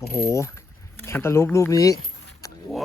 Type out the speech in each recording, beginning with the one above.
โอ้โหแคนตาลูปรูปนี้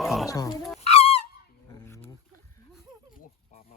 ผมชอบ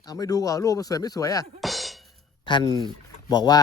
เอาไม่ดูก่อนรูปมันสวยไม่สวยอะ ท่านบอกว่า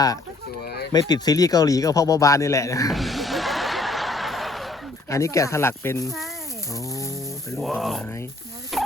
สวยไม่ติดซีรีส์เกาหลีก็เพราะบาบานนี่แหละอันนี้แกะสลักเป็นใช่อ๋อ เป็นรูปดอกไม้อืม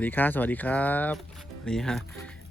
วัสดีครับ สวัสดีครับนี่ฮะ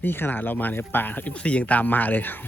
นี่ขนาดเรามาในป่าครับ FC ยังตามมาเลยครับ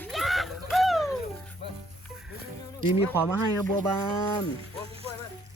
นี่มีของมาให้ครับบัวบาน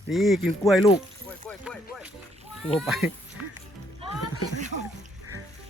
นี่กินกล้วยลูกกล้วยกล้วยกล้วยกล้วยบัวไป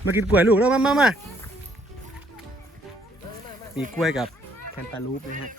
มากินกล้วยลูกแล้วมามามามีกล้วยกับแคนตาลูปนะฮะ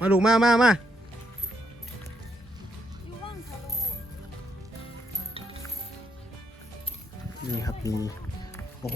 มาลูกมามามา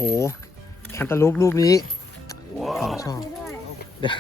หแคนตาลูปรูปนี้ผมชอบเดี๋ยว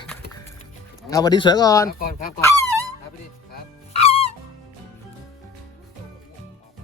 เอาวันดีสวยก่อนครับก่อนครับก่อนครับไปดิครับ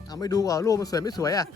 เอาไม่ดูก่อนรูปมันสวยไม่สวยอะ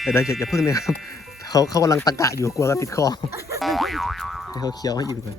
เดี๋ยวเดี๋ยวอย่าอย่าพึ่งนะครับเขาเขากำลังตะกะอยู่กลัวกันติดคอให้เขาเคี้ยวให้อิ่มก่อน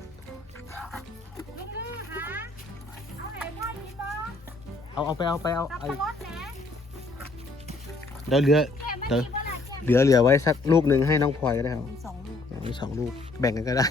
เอาเอาไปเอาไปเอาไอเดี๋ยวเหลือเดี๋ยวเหลือเหลือไว้สักลูกหนึ่งให้น้องพลอยก็ได้ครับสองลูกเอาไว้สองลูกแบ่งกันก็ได้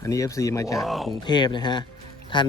อันนี้ FC มาจากกรุงเทพนะฮะ ท่าน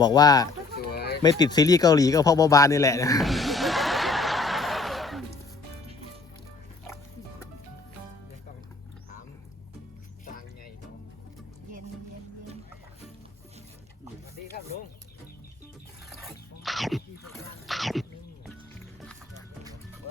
บอกว่าสวย ไม่ติดซีรีส์เกาหลีก็เพราะบาบานนี่แหละนะ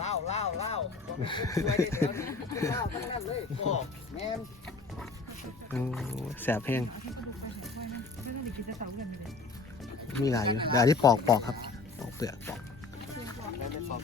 ล่าเล่าเล่าสวยดิเดี๋ยวนี้เล่าทั้งนั้นเลยโอ้แมนโอ้แสบแห้งมีหลายอยู่เดี๋ยวอันนี้ปอกปอกครับปอกเปลือกปอกแล้วไม่บอก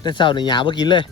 แต่เศร้าในหยาเมื่อกินเลย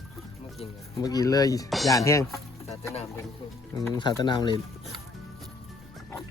มากินกันเมื่อกินเลยย่านแห้งสาตนามเป็นอืมสาตนามเลย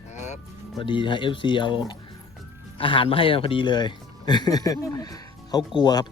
ครับพอดีนะฮะ FC เอา อาหารมาให้พอดีเลย เขากลัวครับ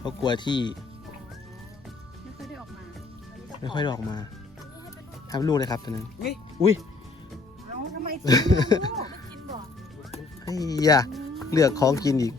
เขากลัวที่ไม่ค่อยได้ออกมาไม่ค่อยได้ออกมาทำลูกเลยครับตอนนั้นอุ้ยเอ้าทำไมกินลูกไม่กินบ่เฮ้ยอย่าเลือกของกินอีก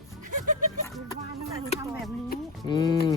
ลูกบ้านทำไมหนูทำแบบนี้อืม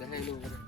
จะให้ลุงก็ได้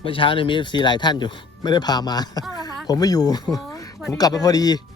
เมื่อเช้าเนี่ยมี FC หลายท่านอยู่ ไม่ได้พามาอ้าวเหรอคะผมไม่อยู่โอ้ผมกลับไปพอดีโอ้ดี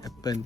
แอปเปิล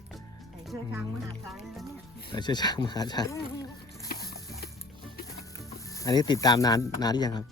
ใส่เสื้อช้างมหาช้างเลยนะเนี่ยใส่เสื้อช้างมาหาช้างอันนี้ติดตามนานนานหรือยังครับ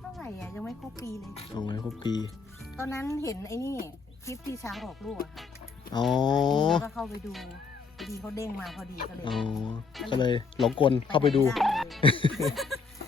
เท่าไหร่อะยังไม่ครบปีเลยโอ้ยครบปี ตอนนั้นเห็นไอ้นี่คลิปที่ช้างออกลูกอะค่ะอ๋อ แล้วก็เข้าไปดูพอดีเขาเด้งมาพอดีก็เลย อ๋อ ก็เลยหลงกลเข้าไปดู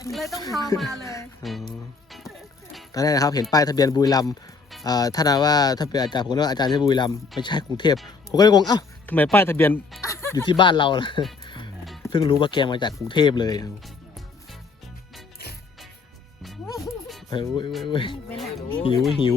ม่เลยต้องพามาเลย อ๋อตอนแรกนะครับ เห็นป้ายทะเบียนบุรีรัมย์ อ่าท่านว่าถ้าเป็นอาจารย์ผมก็ว่าอาจารย์ที่บุรีรัมย์ไม่ใช่กรุงเทพผมก็เลยงงเอ้าทำไมป้ายทะเบียนอยู่ที่บ้านเราล่ะเพิ่งรู้ว่าแกมาจากกรุงเทพเลยครับเฮ้ยเว้ยเว้ยเว้ยเป็นหนังหิวหิว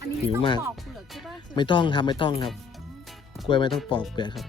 อันนี้หิวมากต้องปอกเปลือกใช่ปะไม่ต้องครับไม่ต้องครับ กล้วยไม่ต้องปอกเปลือกครับ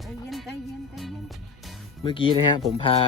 ใจเย็นใจเย็นใจเย็นเมื่อกี้นะฮะผมพา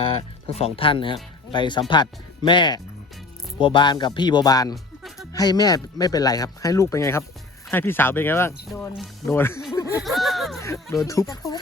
ทั้งสองท่านนะฮะไปสัมผัสแม่บัวบานกับพี่บัวบาน ให้แม่ไม่เป็นไรครับ ให้ลูกเป็นไงครับ ให้พี่สาวเป็นไงบ้าง โดนโดน โดนทุบจะทุบ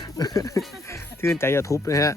ชื่นใจจะทุบนะฮะ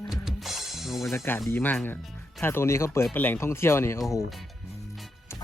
โอ้บรรยากาศดีมากฮะถ้าตรงนี้เขาเปิดเป็นแหล่งท่องเที่ยวเนี่ยโอ้โห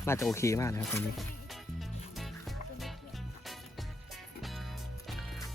น่าจะโอเคมากนะครับตรงนี้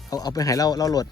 เอาเอาไปใหายเล่าเล่าโหลด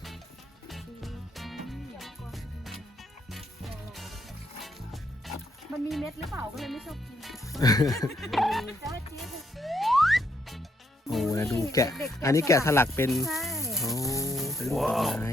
มันมีเม็ดหรือเปล่าก็เลยไม่ชอบกินจะว่าจี๊ด โอ้โหนะดูแกะเด็ๆอันนี้แกะสลักเป็นใช่อ๋อเป็นลูกดอกไม้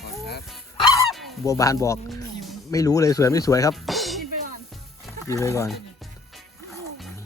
ขอครับบัวบานบอก ไม่รู้เลยสวยไม่สวยครับกินไปก่อนกินไปก่อน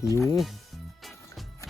หิว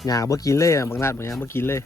หงาบ่กินเลยอะบางนัดบางอย่างบ่กินเลย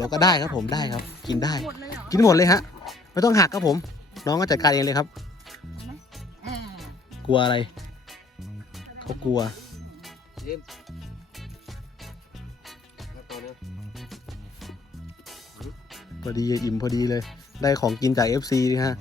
สับปะรดก็ได้ครับผมได้ครับ กินได้ หมดเลยเหรอกินหมดเลยฮะไม่ต้องหักครับผม น้องก็จัดการเองเลยครับ อ่ากลัวอะไร เขากลัวยิ้มแล้วตัวเนี้ยพอดีอิ่มพอดีเลย ได้ของกินจาก FC นะฮะ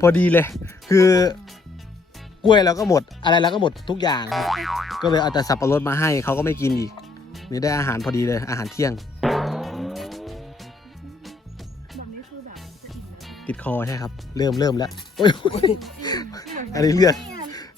พอดีเลย คือกล้วยเราก็หมดอะไรเราก็หมดทุกอย่างครับก็เลยเอาแต่สับปะรดมาให้เขาก็ไม่กินอีกนี่ได้อาหารพอดีเลยอาหารเที่ยง ติดคอใช่ครับ เริ่มเริ่มแล้วโอ้ย อันนี้เลือก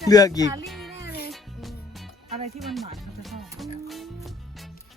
เลือกอีกสาลี่แน่เลยอะไรที่มันหวานเขาจะชอบ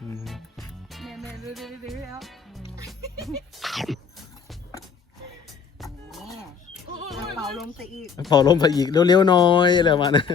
อืมแม่แม่ดูดูดูดูแล้วนี่เป่าลมซะอีกพอล้มไปอีกเร็วๆหน้อยอะไรประมาณนั้น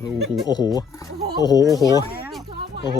โอ้โหโอ้โหโอ้โหโอ้โห แล้วโอ้โห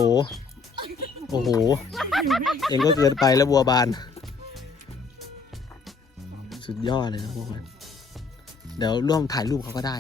โอ้โห เองก็เกินไปแล้วบัวบาน สุดยอดเลยนะพวกมันเดี๋ยวร่วมถ่ายรูปเขาก็ได้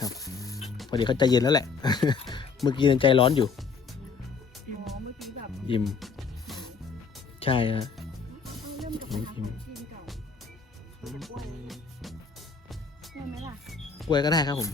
ครับ พอดีเขาใจเย็นแล้วแหละ เมื่อกี้ยังใจร้อนอยู่อ๋อเมื่อกี้แบบอิ่ม ใช่ฮะเอาเริ่มจากราคาของจีนเก่าใช่ไหมล่ะกล้วยก็ได้ครับผม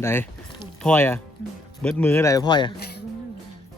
ไหน พ่อยอะเบิดมืออะไรพ่อยอะ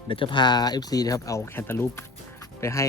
เดี๋ยวจะพา FC นะครับเอาแคนตาลูปไปให้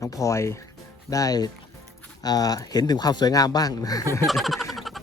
น้องพลอยได้อ่าเห็นถึงความสวยงามบ้าง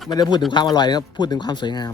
ไม่ได้พูดถึงความอร่อยนะครับ พูดถึงความสวยงาม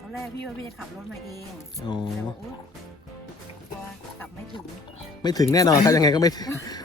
ตอนแรกพี่ว่าพี่จะขับรถมาเองอ๋อแต่ว่าอุ๊ยกลัวขับไม่ถึง ไม่ถึงแน่นอนครับยังไงก็ไม่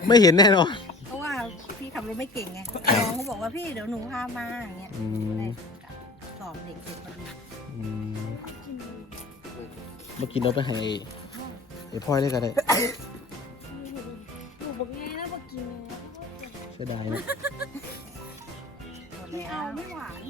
ไม่เห็นแน่นอนเพราะว่าพี่ขับรถไม่เก่งไงน้องเขาบอกว่าพี่เดี๋ยวหนูพามาอย่างเงี้ยอืม ได้สอบเด็กเสร็จพอดีอืมเมื่อกี้เราไปให้ไอ้พ่อยเลยก็ได้หนูบอกไงนะบอกกินเสียดายนะหมดไม่แล้เอาวไม่หวาน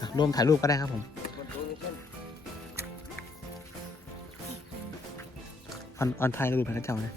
อะร่วมถ่ายรูปก็ได้ครับผมคนดูนี่เช่นออนออนไทยรูปพระเจ้านะ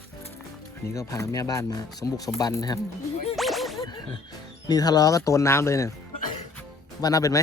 อันนี้ก็พาแม่บ้านมา สมบุกสมบันนะครับ นี่ทะเลาะก็โตนน้ำเลยเนี่ย ว่าน้าเป็นไหม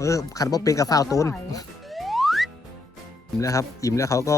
เออขันบ่เป็นกับฟ้าวโตนอิ่มแล้วครับ อิ่มแล้วเขาก็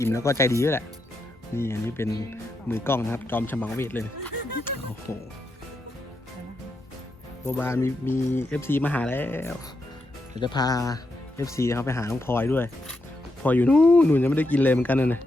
อิ่มแล้วก็ใจดีด้วยแหละ นี่อันนี้เป็นมือกล้องนะครับ จอมฉมังเวทเลยโอ้โหโบบานมีมีเอฟซีมาหาแล้วเดี๋ยวจะพาเอฟซีนะครับไปหาน้องพลอยด้วยพลอยอยู่นู่นนูนยังไม่ได้กินเลยเหมือนกันนะเนี่ย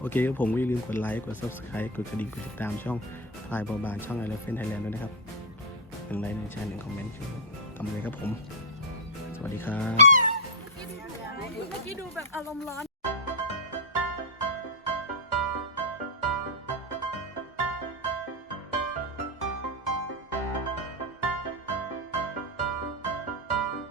โอเคครับผมก็อย่าลืมกดไลค์ กด subscribe กดกระดิ่ง กดติดตามช่องพลายบอบานช่องไอเลฟเฟนไทยแลนด์ด้วยนะครับหนึ่งไลค์หนึ่งแชร์หนึ่งคอมเมนต์กำเลยครับผม สวัสดีครับ เมื่อกี้ดูแบบอารมณ์ร้อน